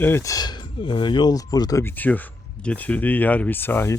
Evet, e, yol burada bitiyor. Getirdiği yer bir sahil.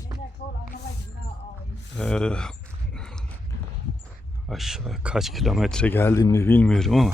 E, aşağı kaç kilometre geldiğimi bilmiyorum ama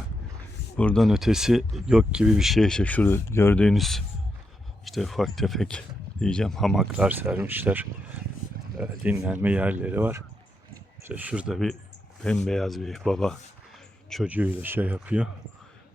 buradan ötesi yok gibi bir şey. İşte şurada gördüğünüz işte ufak tefek diyeceğim hamaklar sermişler. E, dinlenme yerleri var. İşte şurada bir bembeyaz bir baba çocuğuyla şey yapıyor.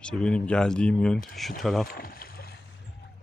İşte benim geldiğim yön şu taraf.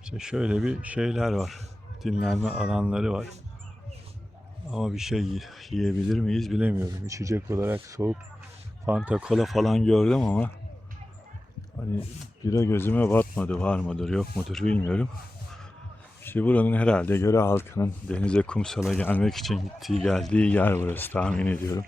İşte şöyle bir şeyler var. Dinlenme alanları var. Ama bir şey yi- yiyebilir miyiz bilemiyorum. İçecek olarak soğuk Fanta Cola falan gördüm ama hani bira gözüme batmadı. Var mıdır yok mudur bilmiyorum. İşte buranın herhalde göre halkının denize kumsala gelmek için gittiği geldiği yer burası tahmin ediyorum.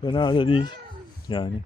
Fena da değil. Yani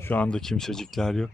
şu anda kimsecikler yok.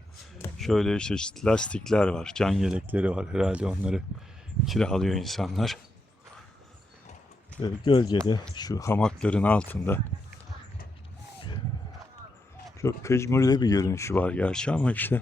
Şöyle işte lastikler var, can yelekleri var. Herhalde onları kiralıyor insanlar. Böyle gölgede şu hamakların altında çok pecmurde bir görünüşü var gerçi ama işte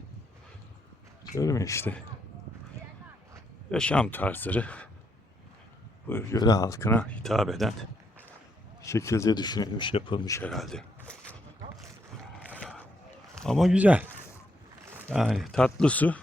diyorum ya işte yaşam tarzları bu yöre halkına hitap eden şekilde düşünülmüş yapılmış herhalde. Ama güzel. Yani tatlı su.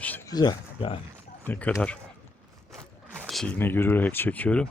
İşte güzel. Yani ne kadar şeyine yürüyerek çekiyorum.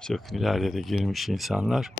İşte bakın ileride de girmiş insanlar.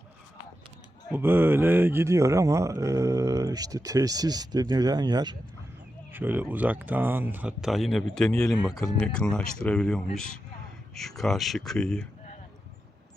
Bu böyle gidiyor ama e, işte tesis denilen yer şöyle uzaktan hatta yine bir deneyelim bakalım yakınlaştırabiliyor muyuz şu karşı kıyıyı.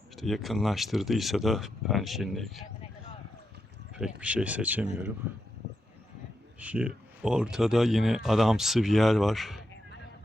İşte yakınlaştırdıysa da ben şimdi pek bir şey seçemiyorum. Şu ortada yine adamsı bir yer var.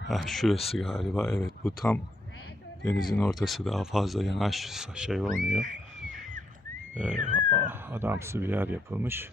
Heh, şurası galiba. Evet bu tam denizin ortası daha fazla yanaş şey olmuyor. Ee, adamsı bir yer yapılmış.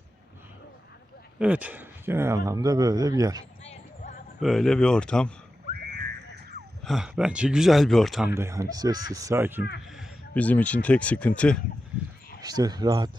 Evet genel anlamda böyle bir yer. Böyle bir ortam. Heh, bence güzel bir ortamda yani sessiz sakin. Bizim için tek sıkıntı işte rahat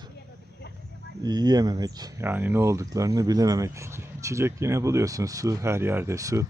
yiyememek yani ne olduklarını bilememek. İçecek yine buluyorsun su her yerde su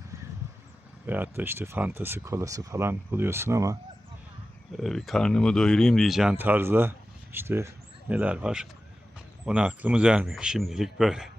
veyahut da işte fantası kolası falan buluyorsun ama e, bir karnımı doyurayım diyeceğin tarzda işte neler var ona aklımız ermiyor şimdilik böyle.